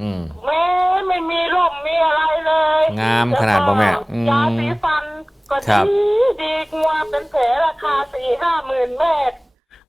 เขาท่วมหัวอืมแม่ไม่มีร่มมีอะไรเลยงามขนาดบ่แม่อืมยาสีฟันก็ครับ ดีดีงัวเป็นแผลราคาสี่ห้าหมื่นแม่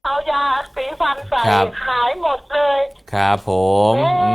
เอายาสีฟันใส่ขายหมดเลย ครับผมอื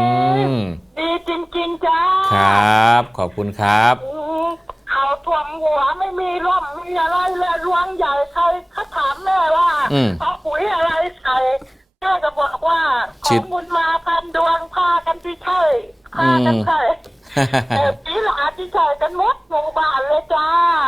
มดีจริงๆจ้าครับ ขอบคุณครับ อืมเขาท่วมหัวไม่มีร่มมีอะไรเลยรวงใหญ่ใครเขาถามแม่ว่าอืมเอาปุ๋ยอะไรใส่แม่ก็บอกว่าขชิอด งบุญมาพันดวงพา กันที่ใช่พากันใช่เออปีหลานที่ใช่กันหมดหมู่บ้านเลยจ้า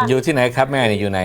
อยู่ที่ไหนครับแม่นี่อยู่ไหน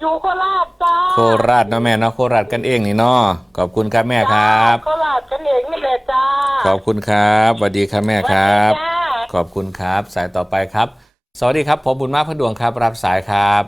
อยู่โคราชจ้า โคราชเนาะแม่เนาะโคราชกันเองนี่เนาะขอบคุณครับแม่ครับ โคราชกันเองนี่แหละจ้า ขอบคุณครับสวัสดีครับแม่ครับสวัสดีจ้าขอบคุณครับ สายต่อไปครับ สวัสดีครับ ผมบุญมากพระดวงครับ รับสายครับ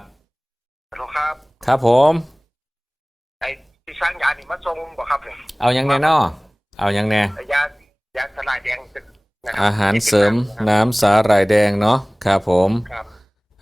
ฮัลโหลครับ ครับผมไอ้ที่สร้างยานี่มาส่งบ่ครับเนี่ยเอายังแน่นอเอายังแน่ไอ้ยา ยาสลายแดงนะคบอาหารเสริมน้ำสาหร่ายแดงเนาะครับผม ครับ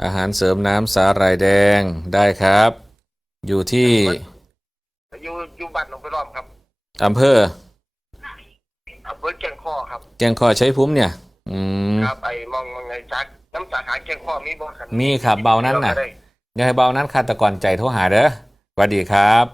อาหารเสริมน้ำสาหร่ายแดงได้ครับ อยู่ที่อยู่อยู่บ้านหนองไปล้อมครับอำเภออำเภอแก่งข้อครับแกงคอใช้พุ่มเนี่ย อืม ครับไอ้มองไงจักน้ำสาขาแก่งข้อมีบ่ครับมีครับเบานั้นน่ะ ได้อย่าให้เบานั้นคาตะกอนใจโทรหาเด้อสวัสดีครับ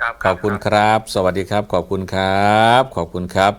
ครับขอบคุณครับ สวัสดีครับ ขอบคุณครับ ขอบคุณครับ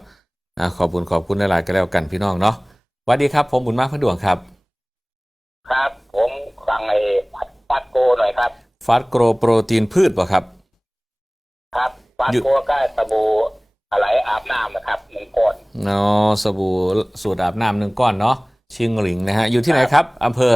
อะขอบคุณขอบคุณหลายๆก็แล้วกันพี่น้องเนาะสวัสดีครับ ผมบุญมากพระดวงครับ ครับ ผมฟังไอ้ฟัดโกหน่อยครับ ฟาสโกรโปรตีนพืชป่ะครับ ครับฟัดอยู่โกก็สบู่อะไรอาบน้ำนะครับหนึ่งก้อนเนาะสบู่สูตรอาบน้ำหนึ่งก้อนเนาะชิงหลิงนะฮะอยู่ที่ไหนครับอำเภอ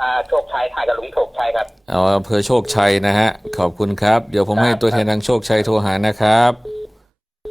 อ่าโชคชัยถ่ายกับลุงโชคชัยครับเอาอำเภอโชคชัยนะฮะขอบคุณครับ เดี๋ยวผมให้ตัวแทนทางโชคชัยโทรหานะครับ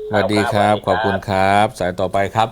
สวัสดีครับ ขอบคุณครับ สายต่อไปครับ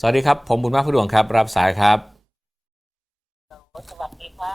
สวัสดีครับ ผมบุญมากพระดวงครับ รับสายครับ สวัสดีค่ะ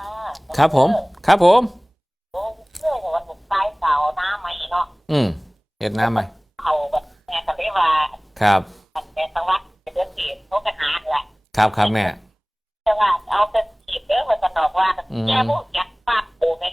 ครับผม ครับผมโอ้เรื่องวันบุกใต้เก่าหน้าใหม่เนาะอืมเฮ็ดน้ำไหมเขาแบบแม่ก็ได้ว่าครับแม่สังวัดเป็นเรื่องเสียเขากันหาแหละครับครับแม่แต่ว่าเอาแต่ฉีดเด้อมันจะบอกว่าอืมแกพวกยักษ์ปากปูใน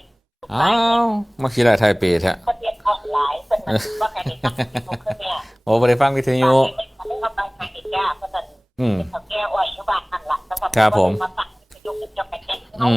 อ้าวมาคิดอะไรไทยเปรตฮะคนเรีย นออนไลน์เป็นมันว่าใครได้ทำที่ผมคือเนี่ยโอ้ไปได้ฟังวิทยุเขาได้ทำบางงานอีกแก่เพราะฉะนั้นอืมเขาแก้อ่อยอยู่บ้านนั่นแหละแล้วก็ครับผมมาสั่งไปยกขึ้นจะไปแก้อื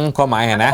มความหมายเห็นนะ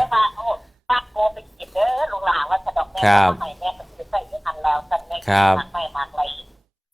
ปากโกไปฉีดเด้อลุงหลานว่าจะดอกแม่ครับใหม่แม่ก็คือใส่ที่ทันแล้วกันแม่ครับ ไม่มากเลย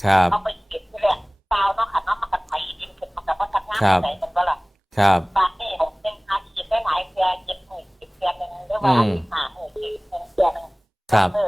ครับ เขาไปฉีดที่แหละเปล่าเนาะค่ะเนาะมันกันไถดินขึ้นมันกับว่ากันน้ำครับใส่กันก็ล่ะครับ บางนี่ผมเป็นอาชีพได้หลายเดือนเจ็ดหมื่นสิบเดือนหนึ่งหรือว่าอืมหาหมื่นสิบเดือนหนึ่ง ครับ เอ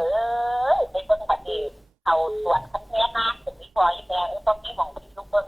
อเบื้องบัดนี้เขาสวนคันแท้น้ำถึงมีพออีแม่เออต้องมีของคุณลูกเบิ้ง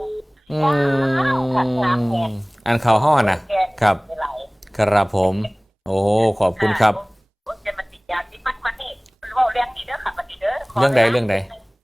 อืมอันเขาห้อนะครับหลครับผม โอ้ ขอบคุณครับ จะมาติดยาที่มันวันนี้มันว่าเรื่องนี้เด้อค่ะวันนี้เด้อเรื่องใดเรื่องใด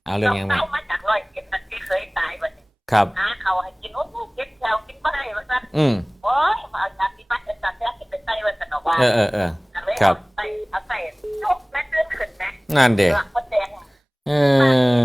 เอาเรื่องยังไงมาจากร้อยเก็บมันที่เคยตายวันนี้ครับ หาเขาให้กินโอ้โหเก็บแถวกินไม่ได้วันนั้นอืมโอ้ยมาเอาจากที่บ้านอาจารย์แท้กินเป็นไส้วันสนอกว่า เออเออเออ เอาเลยครับเอาใส่เอาใส่ยกแม่เลื่อนขึ้นนะงานเด็กหลักคนแดงเออ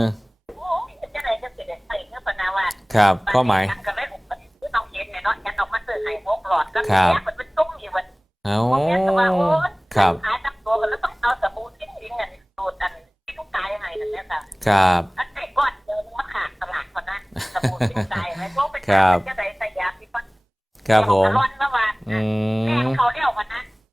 โอ้ยจะได้จะเสด็จใส่เนื้อปนาว่าครับข้อหมายก็เลยผมก็ต้องเห็นเนี่ยเนาะยันออกมาซื้อไข่มุกหลอดก็ครับแยกมันเป็นตุ้มอยู่วันเอาผมแยกแต่ว่าโอ้ยครับหาจับตัวกันแล้วต้องเอาสบู่ทิ้งทิ้งกันสูตรอันที่ลูกตายให้นั่นแหละค่ะครับอันไหนก้อนเดินมาขาดตลาดคนนั้นสบู่ทิ้งตายไหมพวกเป็นครับจะได้ใส่ยาที่มันครับผมร้อน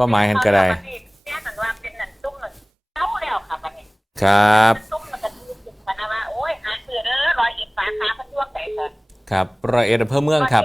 แล้วว่าอืแม่มเขาเรียกวันนั้นข้อหมายเห็นก็ได้แม่นั่นว่าเป็นนั่นตุ้มนั่นเต้าแล้วค่ะวันนี้ครับตุ้มมันก็ดูสิกันนะว่าโอ้ยหาซื้อเด้อร้อยอีกสาขาพันยวงใส่เถอะครับร้อยเอ็ดอำเภอเมืองครับ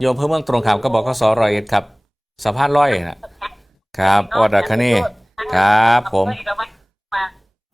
โยมอำเภอเมืองตรงขามก็บอกก็สอร้อยเอ็ดครับสะพานร้อยนะครับออดาคานี่ครับ ผม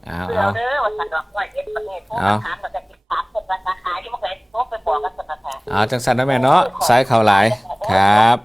เอาเสือเอาเด้อว่าสันดอกร้อยเอ็ดประเทศพวกเอาทหารมันจะติดถามคนราคาที่มันเคยพวกไปบอกกันสนับสนุนเอาจังสันนะแม่เนาะสายข่าวหลายครับ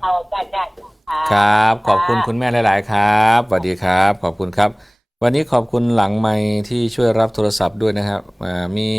เอาได้ได้ครับ ขอบคุณคุณแม่หลาย ๆ ครับสวัสดีครับ ขอบคุณครับ วันนี้ขอบคุณหลังไม้ที่ช่วยรับโทรศัพท์ด้วยนะครับอ่ามี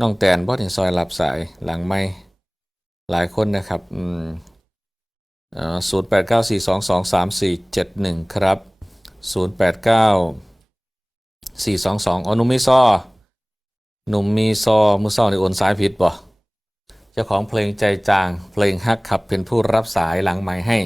น้องแตนบอสถึงซอยรับสายหลังไม้หลายคนนะครับอืมศูนย์แปดเก้าสี่สองสองสามสี่เจ็ดหนึ่งครับศูนย์แปดเก้าสี่สองสองอนุมิซอหนุ่มมีซอมือซอในโอนสายผิดบ่เจ้าของเพลงใจจาง เพลงฮักขับเป็นผู้รับสายหลังไม้ให้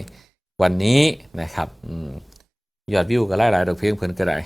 วันนี้นะครับอืมยอดวิวก็ไล่หลายดอกเพลงเพิ่นก็ได้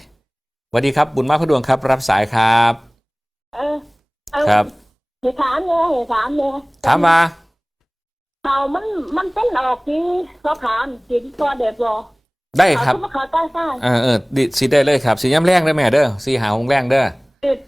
สวัสดีครับ บุญมากพระดวงครับ รับสายครับ เออเอาครับสิถามเนี่ยให้ถามเนี่ยถามมาเขามันมันเป็นออกที่เขาถามสินตัวเด็ดบ่ได้ครับเขามาเขาใต้ใต้เออเออดิสีได้เลยครับสีย้ำแรงเด้อแม่เด้อสีหาหงแรงเด้อติด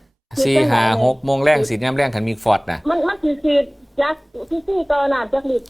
สีหาหกโมงแรงสีย้ำแรงขันมีฟอร์ดนะมันมันสิสิ จักที่ที่ตัวน้ำจักลิตร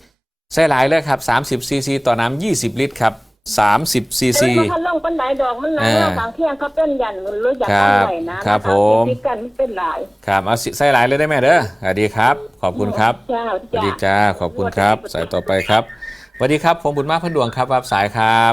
ใส่หลายเลยครับ 30ซีซีต่อน้ำ20 ลิตรครับ 30ซีซีเออมันพันลงปันไหนดอกมันหนาอ่าบางเที่ยงเขาเป็นยันมันรู้อยากครับเอาไหวนะครับผม ติดกันมันเป็นหลายครับเอาสิใส่หลายเลยได้แม่เด้อสวัสดีครับ ขอบคุณครับจ้าสวัสดีจ้าขอบคุณครับ สายต่อไปครับสวัสดีครับ ผมบุญมากพันดวงครับรับสายครับ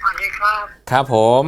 สวัสดีครับ ครับผม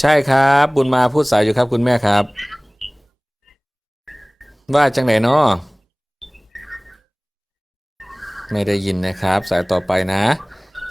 ใช่ครับ บุญมาพูดสายอยู่ครับคุณแม่ครับ ว่าจังไหนเนาะไม่ได้ยินนะครับ สายต่อไปนะ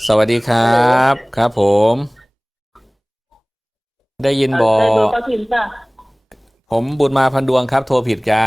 สวัสดีครับ ครับผม ได้ยินบอได้ดูกก็กินจ้ะผมบุญมาพันดวงครับ โทรผิดจ้า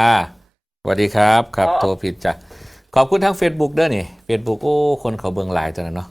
สวัสดีครับ ครับอ๋อโทรผิดจ้ะขอบคุณทั้ง Facebook ด้วยนี่ Facebook โอ้คนเขาเบืองหลายตัวนะเนาะ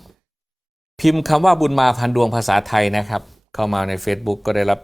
พิมพ์คำว่าบุญมาพันดวงภาษาไทยนะครับ เข้ามาใน Facebook ก็ได้รับ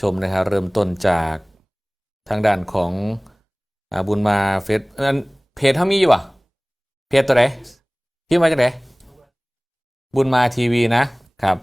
ชมนะครับเริ่มต้นจากทางด้านของอาบุญมาเฟซอันเพจเขามีอยู่ป่ะเพจตัวไหนพิมพ์มาจากไหนบุญมาทีวีนะครับ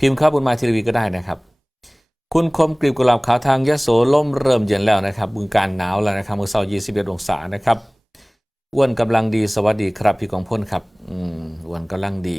พิมพ์เข้าบุญมาทีวีก็ได้นะครับ คุณคมกลีบกุหลาบขาวทางยะโสล่มเริ่มเย็นแล้วนะครับบึงการหนาวแล้วนะครับเมื่อเช้า21องศานะครับอ้วนกำลังดีสวัสดีครับพี่กองพ่นครับอืมอ้วนกำลังดี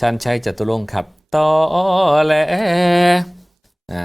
ชันชัยจตุรงค์ครับตอแหลอ่า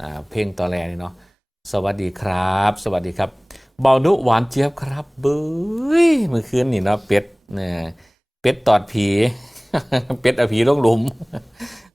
อ่าเพลงตอแหลนี่เนาะสวัสดีครับ สวัสดีครับเบานุหวานเจี๊ยบครับเบ้ยเมื่อคืนนี่เนาะเป็ดเนี่ยเป็ดตอดผี เป็ดอผีลงหลุม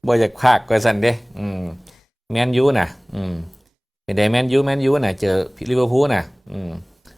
บ่อยากพากกว่าสันเด้อืมแมนยูน่ะอืมเป็นไดแมนยูแมนยูน่ะเจอลิเวอร์พูลน่ะอืม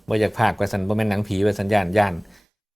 บ่อยากพากกว่าสันบ่แม่นหนังผีว่าสัญญาณย่าน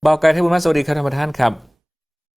เบาไก่ไทยบุญมาสวัสดีครับท่านประธานครับ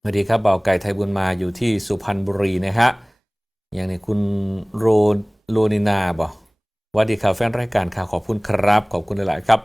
สวัสดีครับเบาไก่ไทยบุญมาอยู่ที่สุพรรณบุรีนะฮะอย่างนี้คุณโรโรนินาบ่สวัสดีครับแฟนรายการข่าวขอบคุณครับ ขอบคุณหลายๆครับ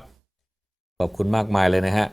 ขอบคุณมากมายเลยนะฮะ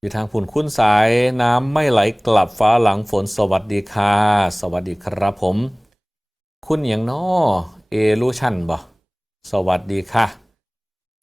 อยู่ทางผุนคุ้นสายน้ำไม่ไหลกลับฟ้าหลังฝนสวัสดีค่ะสวัสดีครับผม คุณอย่างนอเอลูชันบ่สวัสดีค่ะ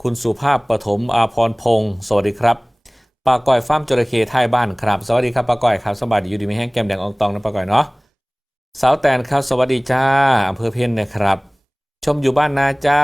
คุณสุภาพปฐมอาพรพงศ์สวัสดีครับ ปาก้อยฟ้าร์มจระเข้ท้ายบ้านครับ สวัสดีครับปาก้อยครับสบายดีอยู่ดีไม่แห้งแก้มแดงอองตองนะปาก้อยเนาะสาวแตนครับ สวัสดีจ้าอำเภอเพียนนะครับ ชมอยู่บ้านนาจ้า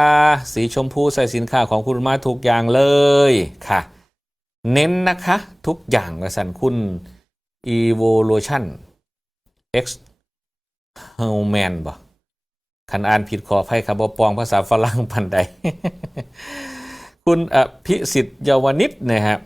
สีชมพูใส่สินค้าของคุณมาทุกอย่างเลยค่ะ เน้นนะคะ ทุกอย่างกระสันคุณ evolution x h u m a n บ่คันอ่านผิดขออภัยครับบ่ปองภาษาฝรั่งพันใด คุณอภิสิทธิ์เยาวนิชนะฮะ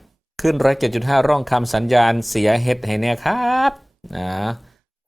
ขึ้นร้อยเจ็ดจุดห้าร่องคำสัญญาณเสียเฮ็ดให้แน่ครับนะ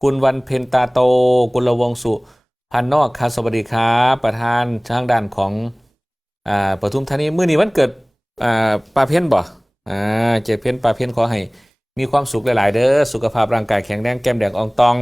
คุณวันเพ็ญตาโตกุลวงสุพันนอกครับสวัสดีครับประธานทางด้านของอ่าปทุมธานีมื้อนี้วันเกิดอ่าปาเพ่นบ่อ่าเจเพ่นปาเพ่นขอให้ มีความสุขหลาย ๆ เด้อสุขภาพร่างกายแข็งแรงแก้มแดงอองตอง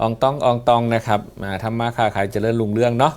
อองตองอองตองนะครับอ่าทำมาค้าขายเจริญรุ่งเรืองเนาะ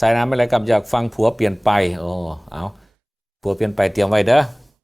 สายน้ำไม่ไรกับอยากฟังผัวเปลี่ยนไปโอ้เอาผัวเปลี่ยนไปเตรียมไว้เด้อ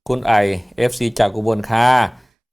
คุณไอเอฟซีจากอุบลค่ะ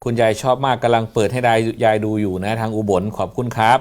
คุณยายชอบมากกำลังเปิดให้ได้ยายดูอยู่นะ ทางอุบลขอบคุณครับ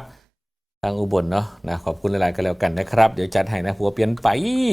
ทางอุบลเนาะนะขอบคุณหลายๆกันแล้วกันนะครับ เดี๋ยวจัดให้นะผัวเปลี่ยนไป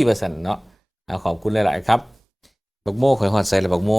ประสันเนาะเอาขอบคุณหลายๆครับบักโม่ข่อยหอดใส่เลยบักโม่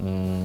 อืม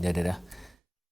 เดี๋ยวเดี๋ยวเดี๋ยว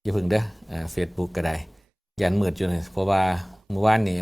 อย่าพึ่งเด้ออ่าเฟซบุ๊กก็ได้ยันมืดอยู่เลยเพราะว่าเมื่อวานนี่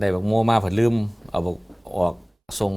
ได้บักโม่มาผัดลืม เอาบักออกทรง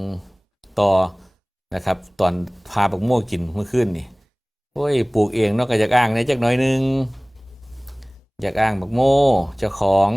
ต่อ นะครับ ตอนพาบักโม่กินเมื่อคืนนี่โอ้ยปลูกเองเนาะก็อยากอ้างในจักหน้อยหนึงอยากอ้างบักโม่เจ้าของ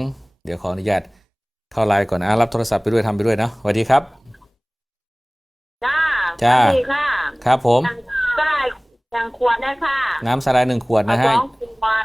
เดี๋ยวขออนุญาตเข้าไลน์ก่อนนะรับโทรศัพท์ไปด้วยทำไปด้วยเนาะสวัสดีครับ จ้าจ้าสวัสดีค่ะ ครับผมยังก็ได้ยังขวดได้ค่ะ น้ำสไลด์หนึ่งขวดเอานะสฮะองขวด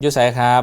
อยุไสครับ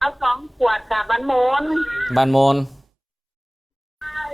เอาสองขวดค่ะบันโมนบ้านโมน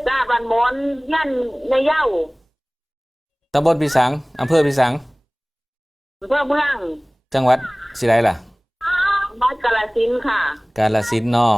จ้าบันโมนยันในเย้า ตำบลพิสังอำเภอพิสัง เพื่อเมืองจังหวัดสิไรล่ะ บ้านกาลสินธุ์ค่ะ กาลสินธุ์นอ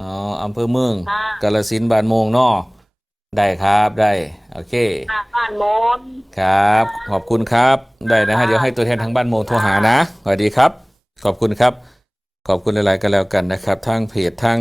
อ๋ออำเภอเมืองค่ะ กาลสินธุ์บานโมงนอได้ครับได้โอเค ค่ะบ้านโมน ครับ ขอบคุณครับ ได้นะฮะ เดี๋ยวให้ตัวแทนทางบ้านโมงโทรหานะ สวัสดีครับ ขอบคุณครับ ขอบคุณหลาย ๆ กันแล้วกันนะครับ ทั้งเพจทั้ง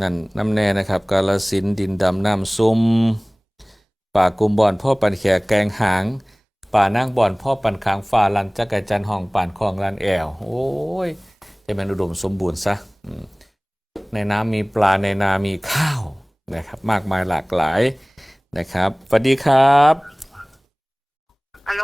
นั่นน้ำแน่นะครับ กาลสินธุ์ดินดำน้ำซุม ป่ากุมบอนพ่อปันแขกแกงหาง ป่านั่งบ่อนพ่อปันขางฝ่าลันจักรจันทร์ห้องป่านคลองลันแอวโอ้ยจะเป็นอุดมสมบูรณ์ซะอืมในน้ำมีปลาในนามีข้าวนะครับ มากมายหลากหลายนะครับสวัสดีครับฮัลโหล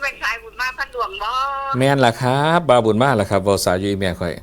เป็นชายบุญมาพันดวงบ่แม่นล่ะครับบาบุญมากล่ะครับบอสาวอยูอีเมียข่อย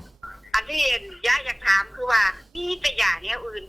อันที่ย่าอยากถามคือว่ามีแต่ยาเนี้ยอื่น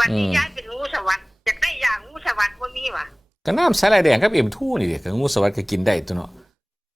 วันนี้อืมย่าเป็นงูสวัสดิ์อยากได้ยางูสวัสดิ์ ว่ามีวะก็น้ำใสลายแดงครับเอ็มทู่นี่เด็กงูสวัสดิ์ก็กินได้ตัวเนาะ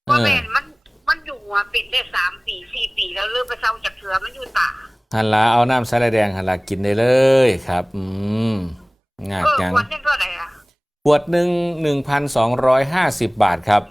เอว่าอแม่นมันมันอยู่หัวเป็นได้สามปีสี่ปีแล้วเริ่มไปเศร้าจากเถือมันอยู่ตาหันละเอาน้ำใสลายแดงหันละกินได้เลยครับ อืมงาเออจังวันนี้เท่าไหร่อะขวดหนึ่งหนึ่งพันสองร้อยห้าสิบบาทครับ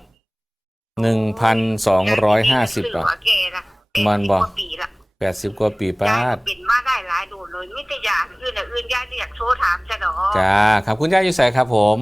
หนึ่งพันสองร้อยห้าสิบบาทแกละมันบ่แปดสิกว่าปีละแปด สิบกว่าปีป้าย่าดเป็นมาได้หลายโดดเลยมีแต่ยาอื่นอะอื่นย่าอยากโชว์ถามจะดอกจ้าครับคุณย่าอยู่ใส่ครับ ผม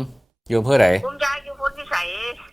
อยู่อำเพื่อไหนคุณยายอยู่พ้นที่ใส่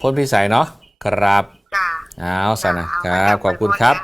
พ้นพิสัยเนาะครับจ้าเอาสะนะครับขอบคุณครับ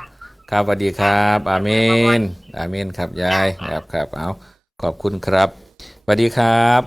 ครับสวัสดีครับอาเมนอาเมนครับยายครับครับเอาขอบคุณครับสวัสดีครับ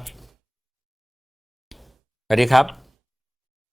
สวัสดีครับ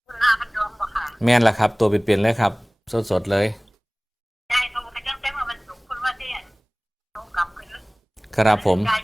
คุณอาพันดวงบ่ค่ะแม่นละครับ ตัวเปลี่ยนๆเลยครับ สดๆเลยยายโทรไปแจ้งแจ้งว่ามันสูงคนว่าเนี่ยโทรกลับคืน ครับผมยาย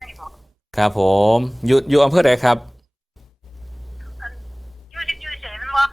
ไม่บอกครับผมอยู่อยู่อำเภอไหนครับยืดยืดเฉยมันบอก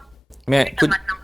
แม่คุณจังหวัดหนอง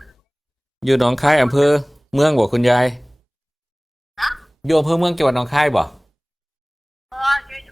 อยู่หนองคายอำเภอเมืองบ่คุณยายนะอยู่อำเภอเมืองจังหวัดหนองคายบ่เพราะยืด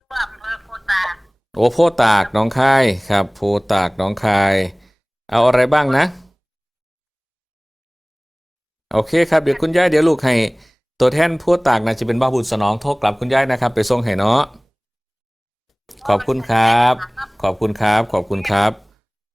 ตัวอำเภอโพตาโอ้โพตากหนองคายครับโพตากหนองคาย เอาอะไรบ้างนะ โอเคครับเดี๋ยวคุณยายเดี๋ยวลูกให้ ตัวแทนโพตากนะจะเป็นบ้าบุญสนองโทรกลับคุณยายนะครับ ไปส่งให้เนาะขอบคุณครับ ขอบคุณครับ ขอบคุณครับ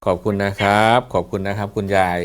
ขอบคุณนะครับ ขอบคุณนะครับ คุณยาย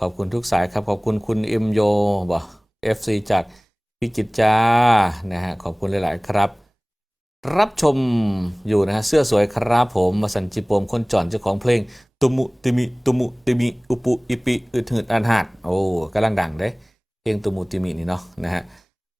ขอบคุณทุกสายครับ ขอบคุณคุณเอ็มโยบ่เอฟซีจากพิจิตรจ้านะฮะขอบคุณหลาย ๆ ครับ รับชมอยู่นะฮะเสื้อสวยครับผมมาสันจิปมคนจอนเจ้าของเพลงตุมุติมิตุมุติมิอุปุอิปิอึดหืดอันหาดโอ้กำลังดังเด้ เพลงตุมุติมินี่เนาะนะฮะ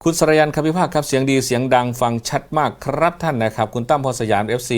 คุณสรยันคำพิพากษ์ครับเสียงดีเสียงดังฟังชัดมากครับท่านนะครับ คุณตั้มพรสยาม FC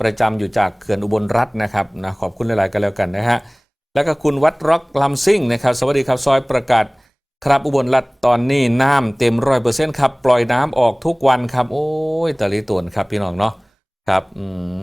ประจำอยู่จากเขื่อนอุบลรัฐนะครับนะขอบคุณหลาย ๆ กันแล้วกันนะฮะแล้วก็คุณวัดร็อกลำซิ่งนะครับ สวัสดีครับซอยประกาศครับอุบลรัฐตอนนี้น้ำเต็มร้อยเปอร์เซ็นต์ครับปล่อยน้ำออกทุกวันครับโอ้ยตะลิตวนครับพี่น้องเนาะครับอืม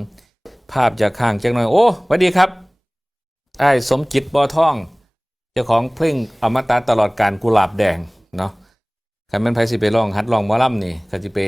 ภาพจากข้างจักหน่อยโอ้สวัสดีครับไอ้สมจิตบอท่อง เจ้าของเพลงอมตะตลอดการกุหลาบแดงเนาะใครเป็นไพสิไปร้องฮัดร้องมอลำนี่เขาจะไป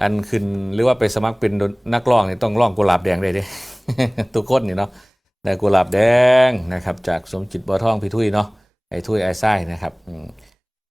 อันขึ้นหรือว่าไปสมัครเป็นนักร้องนี่ต้องร้องกุหลาบแดงได้เด้ทุกคนนี่เนาะแต่กุหลาบแดงนะครับจากสมจิตบอทองพี่ทุยเนาะไอ้ถ้วยไอ้ไส้นะครับอื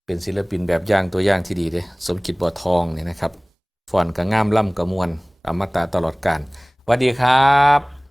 เป็นศิลปินแบบอย่างตัวอย่างที่ดีเด้สมจิตบัวทองเนี่ยนะครับฟอนกับง่ามล่ำกับมวลอมตะตลอดกาลสวัสดีครับ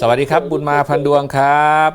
สวัสดีครับ บุญมาพันดวงครับ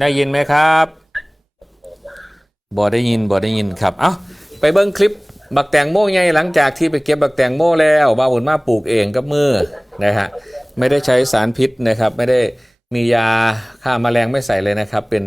ได้ยินไหมครับบอได้ยินบอได้ยินครับเอ้าไปเบิ้งคลิปบักแตงโมไงหลังจากที่ไปเก็บบักแตงโมแล้วบ้าบุญมาปลูกเองกับมือนะฮะไม่ได้ใช้สารพิษนะครับ ไม่ได้มียาฆ่าแมลงไม่ใส่เลยนะครับ เป็น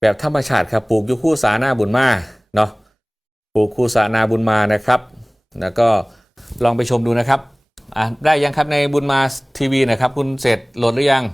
แบบธรรมชาติครับปลูกอยู่คู่สาหน้าบุญมาเนาะปลูกคู่สานาบุญมานะครับ แล้วก็ลองไปชมดูนะครับ อะได้ยังครับในบุญมาทีวีนะครับ คุณเสร็จโหลดหรือยัง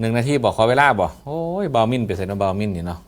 หนึ่งนาทีบอกขอเวลาบอกโอ้ยบามินไปใส่น้ำบามินนี่เนาะ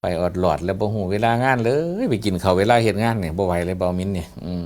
ไปอดหลอดแล้วบ่หูเวลางานเลยไปกินเขาวเวลาเฮ็ดงานเนี่ยบ่ไหวเลยบามินเนี่ยอืม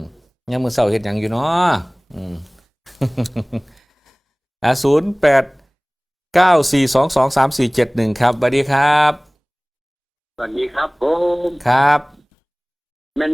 ยังมือเสาร์เฮ็ดหยังอยู่เนาะอืมอ่าศูนย์แปดเก้าสี่สองสองสามสี่เจ็ดหนึ่งครับสวัสดีครับสวัสดีครับผมครับแมัน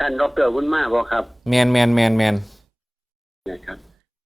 ท่านดอกเตอรบุญมาบ่ครับ แมนแมนแมนแมนนะครับ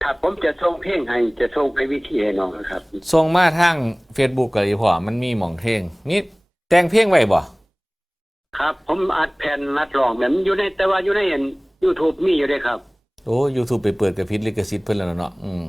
ถ้าผมจะส่งเพลงให้จะส่งไปวิธีให้น้องนะครับ ส่งมาทาง Facebook กับอีพอมันมีหม่องเพลงนี่แต่งเพลงไว้บ่ครับ ผมอัดแผ่นนัดร้องแบบมันอยู่ในแต่ว่าอยู่ในยูทูบมีอยู่ด้วยครับ โอ้ YouTube ไปเปิดกับพิษลิขสิทธิ์เพิ่นแล้วเนาะอืม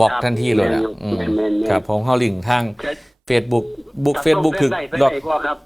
บอกครับทันทีเลยนะอืมแม่นแม่นแม่นครับผมเฮาลิงก์ทางแค่ Facebook บุก Facebook ถึกไปดอกได้บ่ครับ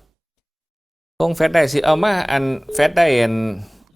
ส่งแฟซได้สิเอามาอันแฟซได้อัน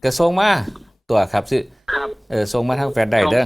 ก็ส่งมาตัวครับสิครับ เออส่งมาทางแฟซได้เด้อ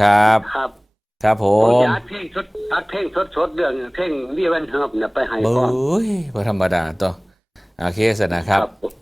ครับ ครับ ครับผผมมจะอัดเพลงสดอัดเพลงสดสดๆเรื่องเพลงวีวันเฮิบเนี่ยไปให้เบ้พ่อยบ่ธรรมดาตัวโอเคเสร็จนะครับผม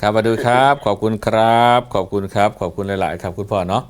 ครับมาดูครับ ขอบคุณครับ ขอบคุณครับ ขอบคุณหลาย ๆ ครับ คุณพ่อเนาะ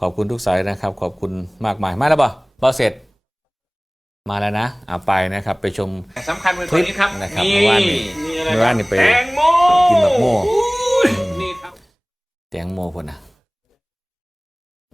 ขอบคุณทุกสายนะครับ ขอบคุณมากมายมาแล้วบ่บอเสร็จ มาแล้วนะเอาไปนะครับไปชมสำคัญเป็นตัวนี้ครับนะครับนี่เมื่อวานนี้นี่อะไรเมื่อวานนี้ไปแตงโมกินบักโม่อุ้ยนี่ครับแตงโมคนนะ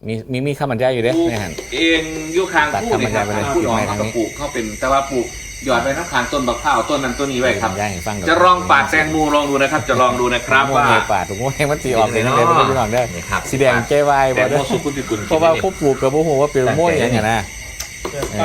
มีมีมีข้าวมันย่าอยู่เด้ในหันเองอยูคางตัดพูดเลยครับธรรมดาไปเลยพูดออกกินไม่มาทางกนี้ระปลูกเขาเป็นแต่ว่าปลูกหยอดไปทั้งคางต้นบักข้าวต้นนั้นต้นนี้ไว้ครับย่าให้ฟังก่นจะลองปาดแตงโมลองดูนะครับ จะลองดูนะครับโม่ว่าเงยปาดถูกโม่เงมันตีออกเลยนั่นเลยไม่ได้พี่น้องได้อนี่ครับสีแดงใจวายแตบ่งโมเด้อสุกุลติกุลเพราะว่าพวกปลูกกับพวกหัวว่าเป็นโม่อย่างเงี้ยนะ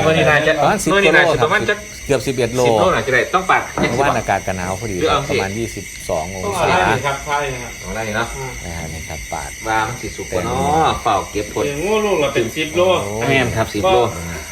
เมื่อนี้นายจะประมาณสิบเมื่อกินี้โลนายคจะรับประมาณจะเกือบสิบเอ็ดโลสิบโลหน่อยจะได้ต้องปาดเพราะว่าอากาศกันหนาวพอดีหรือเอาปสิระมาณ22องศาครับใช่ครับเอาได้เนาะนะฮะนี่ครับปาดว่ามันสิสุกกว่าเนาะเปล่าเก็บผลเองงูลูกเราเป็นสิบโลโอ้แม่นครับสิบโล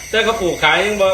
แต่เขาปลูกขายยังบ่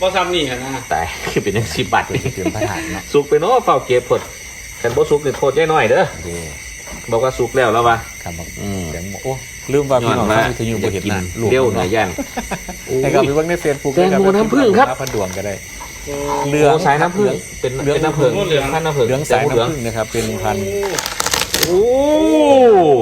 บ่ซ้ำนี่หั่นนะแต่คือเป็นยังสิบบาทเป็นเตือนพระหัตถ์เนาะสุกไปเนาะเปล่าเก็บผลแต่บ่สุกนี่โทษย่หน่อยเด้อโอเค บอกว่าสุกแล้วแล้ววะ ครับบอกอืมแตงโมโอ้ลืมว่าพี่น้องเขาจะอยู่บ่เห็นกินนะลูกเร็วหเนาะน่อยย่านให้กับพี่เบิ่งในเฟซบุ๊กแตงโมน้ำผึ้งครับ พันดวงก็ได้โอ้เหลืองโสายน้ำผึ้งเป็นเหลืองเป็นน้ำผึ้งเหลืองพันธุ์น้ำผึ้งเหลืองสายแตโมเหลืองน้ำผึ้งนะครับ เป็นพันธุ์โอ้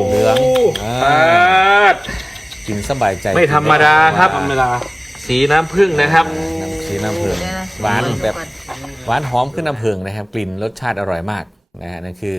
เหลืองอ่าปาดกินสบายใจไม่ธรรมดาครับธรรมดาสีน้ำผึ้งนะครับ น้ำสีน้ำผึ้งหวานแบบ หวานหอมขึ้นน้ำผึ้งนะครับ กลิ่นรสชาติอร่อยมากนะฮะนั่นคือ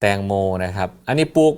แตงโมนะครับ อันนี้ปลูก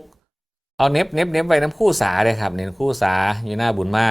เอาเน็บเน็บเน็บไว้น้ำคู่สาเลยครับเน้นคู่สาอยู่หน้าบุญมา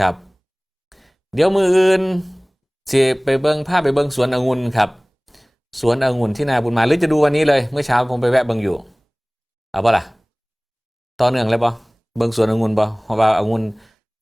ครับ เดี๋ยวมืออื่นสิไปเบิ้งภาพไปเบิ้งสวนองุ่นครับสวนองุ่นที่นาบุญมาหรือจะดูวันนี้เลยเมื่อเช้าผมไปแวะเบิ้งอยู่เอาปะล่ะต่อเนื่องเลยปะเบิ้งสวนองุ่นปะเพราะว่าองุ่น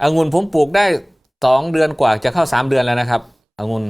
องุ่นผมปลูกได้สองเดือนกว่าจะเข้าสามเดือนแล้วนะครับองุ่น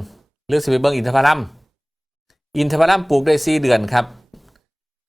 เลือกสิไปเบิ้งอินทผลัมอินทผลัมปลูกได้สี่เดือนครับ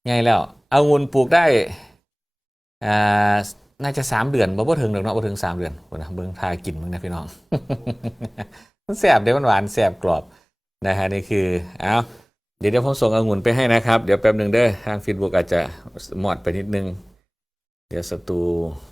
ไงแล้วองุ่นปลูกได้อ่าน่าจะสามเดือนบ่บ่ถึงดอกเนาะบ่ถึงสามเดือนโอ้นะเบิ่งทากินมึงนะพี่น้องมันแสบเดี๋ยวมันหวานแสบกรอบนะฮะนี่คือเอาเดี๋ยวเดี๋ยวผมส่งองุ่นไปให้นะครับ เดี๋ยวแป๊บหนึ่งเด้อทางฟีดบุ๊กอาจจะหมอดไปนิดนึง เดี๋ยวสตู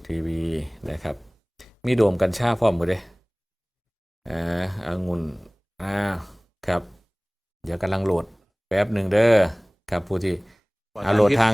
ทีวีนะครับ มีโดมกัญชาพร้อมหมดเลยอ่าองุ่นอ่าครับ เดี๋ยวกำลังโหลดแป๊บหนึ่งเด้อครับผู้ที่ เอาโหลดทาง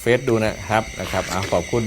เฟซดูนะครับนะครับเอาขอบคุณ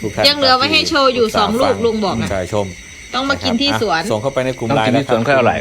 ทุกท่านยังเหลือไว้ให้โชว์อยู่สองลูกลุงบอกอะใช่ชมต้องมากินที่สวนะส่งเข้าไปในกลุ่มต้องไลกินน์ที่นะครัสวนค่อยอร่อย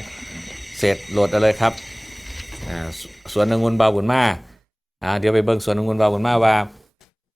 เสร็จโหลดเอาเลยครับอ่าสสวนองุ่นบาวบุญมาอ่าเดี๋ยวไปเบิ่งสวนองุ่นบาวบุญมาว่า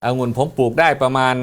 องุ่นผมปลูกได้ประมาณ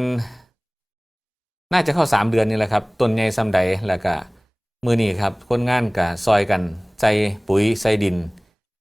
น่าจะเข้าสามเดือนนี่แหละครับต้นใหญ่ซ้ำใดแล้วก็มือนี้ครับคนงานกับซอยกันใส่ปุ๋ยใส่ดิน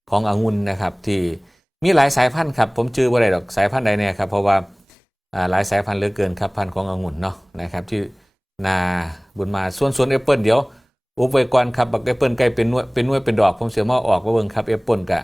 ขององุ่นนะครับที่ มีหลายสายพันธุ์ครับ ผมจื้อว่าไรดอกสายพันธุ์ใดเนี่ยครับเพราะว่าหลายสายพันธุ์เหลือเกินครับพันธุ์ขององุ่นเนาะนะครับที่นาบุญมาส่วนสวนแอปเปิลเดี๋ยวอุบไว้ก่อนครับบักแอปเปิลใกล้เป็นนวยเป็นนวยเป็นดอกผมเสียมาออกว่าเบิ่งครับแอปเปิลกะ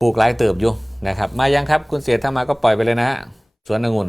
ปลูกหลายเติบอยู่นะครับ มายังครับคุณเสียถ้ามาก็ปล่อยไปเลยนะฮะสวนองุ่น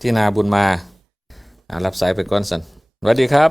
ที่นาบุญมาอ่ารับสายไปก่อนสันสวัสดีครับ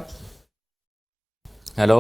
ฮัลโหล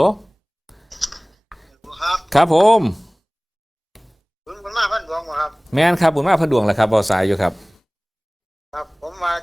ครับ ครับผม คุณคุณมาพันดวงบ่ครับ แม่นครับบุญมาพระดวงแหละครับบอสายอยู่ครับ ครับ ผมมา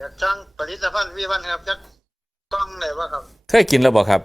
จากช่างผลิตภัณฑ์วิวันครับจักต้องไหนวะครับเคยกินแล้วบอกครับ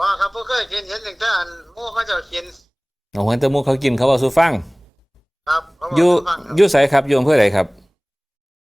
ว่าครับเพิ่งเคยกินเห็นอย่างแต่อันหมู่เขาเจะกินเอาหัวตะมูเขากินเขาบอกสู้ฟังครับเขาบอกอยู่ให้ฟังครับอยู่ใสครับอยู่อำเภอไหนครับ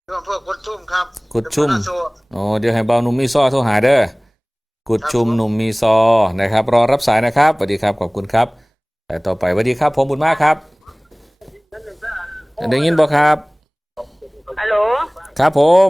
อยู่อำเภอกุดชุ่มครับกุดชุ่ม เป็นพระโซ โอ้เดี๋ยวให้เบาหนุ่มมีซอโทรหาเด้อกุดชุมหนุ่มมีซอนะครับ รอรับสายนะครับสวัสดีครับขอบคุณครับ แต่ต่อไปสวัสดีครับ ผมบุญมากครับได้ยินบ่ครับฮัลโหลครับผม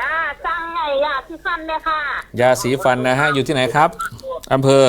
จ้าสั่งไงยาที่ฟันเลยค่ะ ยาสีฟันนะฮะ อยู่ที่ไหนครับอำเภอ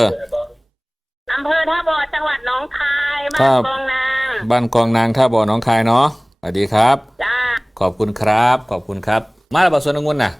อำเภอท่าบ่อจังหวัดหนองคายบ้าครันบกองนางบ้านกองนางท่าบ่อหนองคายเนาะสวัสดีครับจ้าขอบคุณครับ ขอบคุณครับ มาแล้วบ่สวนองุ่นน่ะ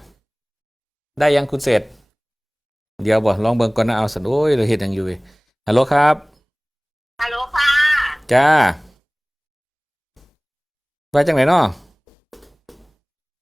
ได้ยังคุณเสร็จ เดี๋ยวบ่ลองเบิ่งก่อนนะเอาสันโอ้ยเราเฮ็ดหยังอยู่เว้ยฮัลโหลครับฮัลโหลค่ะ จ้าไปจังไหนเนาะ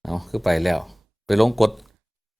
เอาคือไปแล้ว ไปลงกด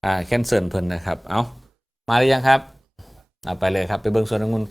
อ่าแคนเซิลเพิ่นนะครับ เอามาหรือยังครับเอาไปเลยครับ ไปเบิ่งสวนองุ่น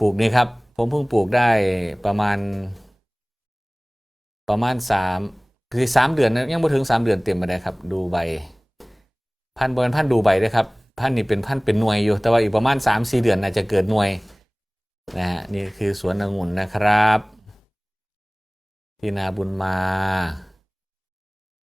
ปลูกนี่ครับ ผมเพิ่งปลูกได้ประมาณ ประมาณสามคือสามเดือนนะยังไม่ถึงสามเดือนเต็มมาได้ครับ ดูใบ พันธุ์บเป็นพันธุ์ดูใบด้วยครับ พันธุ์นี่เป็นพันธุ์เป็นหน่วยอยู่ แต่ว่าอีกประมาณ3 4เดือนน่าจะเกิดหน่วย นะฮะนี่คือสวนองุ่นนะครับ ที่นาบุญมา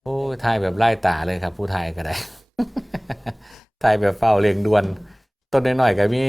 โอ้ยถ่ายแบบไล่ตาเลยครับ ผู้ถ่ายก็ได้ถ่ายแบบเฝ้าเรียงดวน ต้นน้อยๆก็มี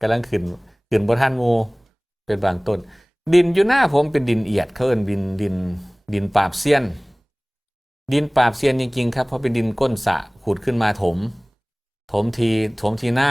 กำลังขึ้นขึ้นบนท่านหมูเป็นบางต้น ดินอยู่หน้าผมเป็นดินเอียดเขาเอิ้นดินดินดินปราบเซียน ดินปราบเซียนจริงๆครับเพราะเป็นดินก้นสะขุดขึ้นมาถม ถมทีถมทีหน้า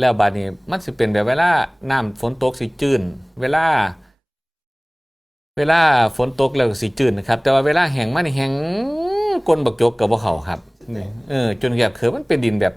แล้วบาดนี้มันสิเป็นแบบเวลาน้ำฝนตกสิจื้นเวลา เวลาฝนตกแล้วก็สิจื้นนะครับ แต่ว่าเวลาแห้งมันนี่แห้งก้นบักจกกับบ่เขาครับนี่เออจนแบบคือมันเป็นดินแบบ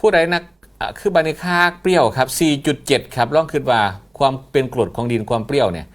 ผู้ใดนักอะคือบานิคาเปรี้ยวครับ 4.7 ครับลองคิดว่าความเป็นกรดของดินความเปรี้ยวเนี่ย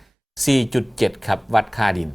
4.7 ครับ วัดค่าดิน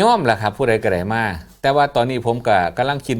ย่อมล่ะครับ ผู้ใดก็ได้มาแต่ว่าตอนนี้ผมก็กำลังคิด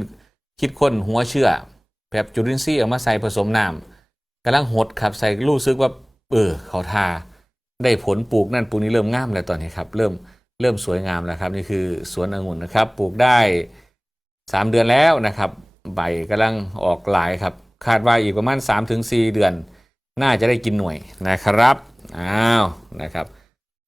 คิดค้นหัวเชื่อ แบบจุลินทรีย์เอามาใส่ผสมน้ำกำลังหดครับใส่รู้สึกว่าเออเขาทา ได้ผลปลูกนั่นปลูกนี้เริ่มงามแล้วตอนนี้ครับ เริ่มเริ่มสวยงามแล้วครับนี่คือสวนองุ่นนะครับ ปลูกได้ 3 เดือนแล้วนะครับใบกำลังออกหลายครับ คาดว่าอีกประมาณ 3-4 เดือน น่าจะได้กินหน่วยนะครับอ้าวนะครับ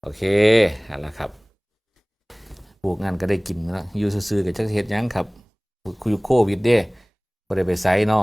โอเคเอาละครับปลูกงานก็ได้กินแล้วอยู่ซื่อๆกับจักเฮ็ดยังครับคุยโควิดเด้ บ่ได้ไปไซนอ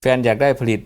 แฟนอยากได้ผลิต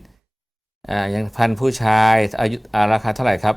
อ่ายังพันผู้ชายอายุอาราคาเท่าไหร่ครับ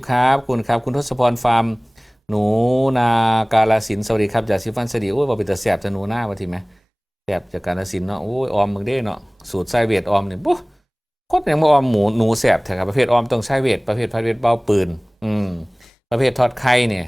650 ครับ คุณครับ คุณทศพรฟาร์ม หนูนากาลสินสวัสดีครับจากซิฟันสดีโอ้ยบอเป็นตาแสบจะหนูหน้ามาทีไหมแสบจากกาลสินเนาะโอ้ยออมมึงได้เนาะสูตรไซเวทออมเนี่ยปุ๊โคตรยังมาออมหมูหนูแสบเถอะครับประเภทออมต้องใช้เวทประเภทพัดเวทเบาปืน อืม ประเภททอดไข่เนี่ย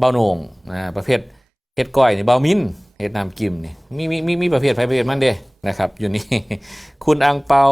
เบาโหน่งอ่าประเภทเฮ็ดก้อยเนี่ยเบามิ้น เฮ็ดน้ำกิมเนี่ยมีมีมีมีประเภทไฟประเภทมันเด้นะครับ อยู่นี่คุณอังเปา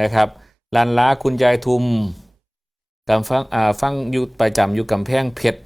นะครับลันล้าคุณยายทุมกำฟังอ่าฟังอยู่ประจำอยู่กำแพงเพชร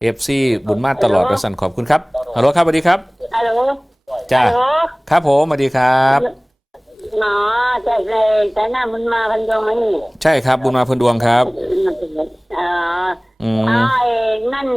เอฟซีบุญมาตลอดประสันขอบคุณครับฮัลโหลครับสวัสดีครับฮัลโหลจ้าฮัลโหลครับผมสวัสดีครับหนอใช่เลยแต่หน้ามันมาพันดงนี่ใช่ครับบุญมาพลดวงครับอ๋ออืมไอ้นั่น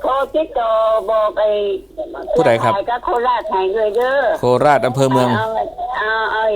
โทรติดต่อบอกไอ้ผู้ใดครับขายก็โคราชแห่งเลยเด้อโคราชอำเภอเมือง เอาเอาไอ้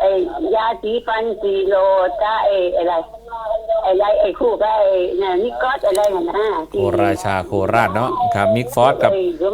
ไอ้ยาสีฟันสีโลจ้าไอ้อะไรไอ้ไรไอ้คู่ก็ไอ้น่ะนี่ก็อะไรน่ะนะโคราชาโคราชเนาะครับมิกฟอสกับ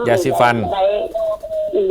ยาสีฟันไอ้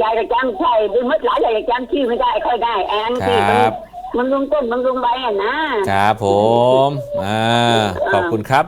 ยายจะจำใช่เป็นมดหลายยายจะจำชื่อไม่ได้ค่อยได้แอนที่ครับ มันลุงต้นมันลุงใบอะนะครับผมอ่าขอบคุณครับ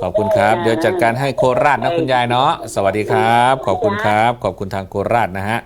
ขอบคุณครับ เดี๋ยวจัดการให้โคราชนะคุณยายเนาะสวัสดีครับ ขอบคุณครับ ขอบคุณทางโคราชนะฮะ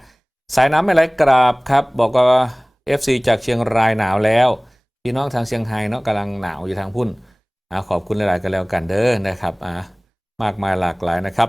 สายน้ำไม่ไหลกราบครับ บอกว่า FC จากเชียงรายหนาวแล้วพี่น้องทางเชียงไฮ้เนาะกำลังหนาวอยู่ทางพุ่นอ่าขอบคุณหลาย ๆ กันแล้วกันเด้อนะครับอ่ามากมายหลากหลายนะครับ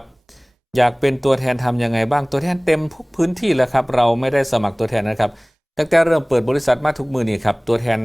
อยากเป็นตัวแทนทำยังไงบ้างตัวแทนเต็มทุกพื้นที่แล้วครับ เราไม่ได้สมัครตัวแทนนะครับตั้งแต่เริ่มเปิดบริษัทมาทุกมือนี่ครับตัวแทน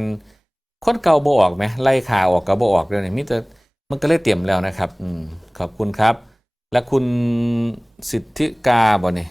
คนเก่าบ่ออกไหมไล่ข่าวออกกับบ่ออกเดี๋ยวนี้มิแต่ มันก็เลยเตรียมแล้วนะครับอืมขอบคุณครับ และคุณสิทธิกาบ่เนี่ย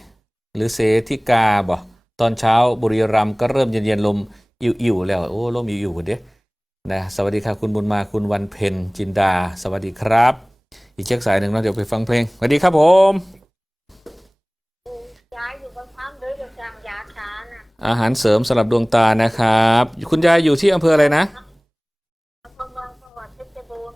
หรือเสธิกาบ่ตอนเช้าบุรีรัมย์ก็เริ่มเย็นๆลมอิ่วๆแล้วโอ้ลมอิ่วๆเด้นะสวัสดีครับคุณบุญมาคุณวันเพ็ญจินดา สวัสดีครับ อีกเช็คสายหนึ่งเนาะเดี๋ยวไปฟังเพลงสวัสดีครับผมยายอยู่กับพัมด้วยกับจางยาชาน่ะอาหารเสริมสำหรับดวงตานะครับ คุณยายอยู่ที่อำเภออะไรนะ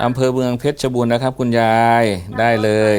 อำเภอเมืองเพชรบูรณ์นะครับ คุณยายได้เลย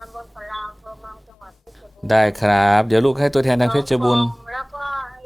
ตำบลปะลาวอำเภอเมืองจังหวัดเพชรบูรณ์ได้ครับ เดี๋ยวลูกให้ตัวแทนทางเพชรบูรณ์แล้วก็ให้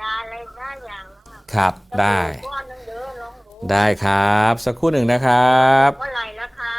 ยาอะไรได้อย่างนะครับครับ ได้ ก้อนหนึงเด้อลองดูได้ครับ สักครู่หนึ่งนะครับ เมื่อไหร่แล้วคะ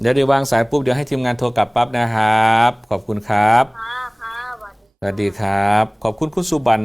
เดี๋ยวเดี๋ยววางสายปุ๊บเดี๋ยวให้ทีมงานโทรกลับปั๊บนะครับ ขอบคุณครับ ค่ะค่ะสวัสดี สวัสดีครับ ขอบคุณคุณสุบัน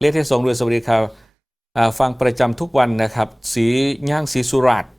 เลขที่สองด้วยสวัสดีครับอ่า ฟังประจำทุกวันนะครับ สีย่างสีสุราษฎร์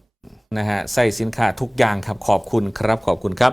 นะฮะใส่สินค้าทุกอย่างครับขอบคุณครับขอบคุณครับ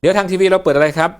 เดี๋ยวทางทีวีเราเปิดอะไรครับ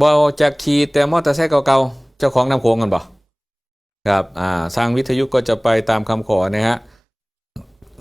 บอจากขี่แต่มอเตอร์ไซค์เก่าๆเจ้าของนำโค้งกันบ่ครับอ่าทางวิทยุก็จะไปตามคำขอนะฮะ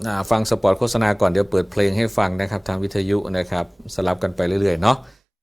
อ่าฟังสปอร์ตโฆษณาก่อนเดี๋ยวเปิดเพลงให้ฟังนะครับ ทางวิทยุนะครับ สลับกันไปเรื่อยๆเนาะ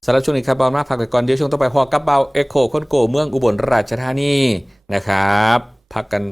สำหรับช่วงนี้ครับบอลมาพักก่อนเดี๋ยวช่วงต่อไปพอกับเบาเอ็กโคคนโกเมืองอุบลราชธานีนะครับ พักกัน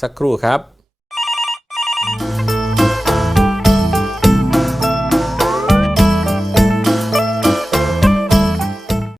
สักครู่ครับ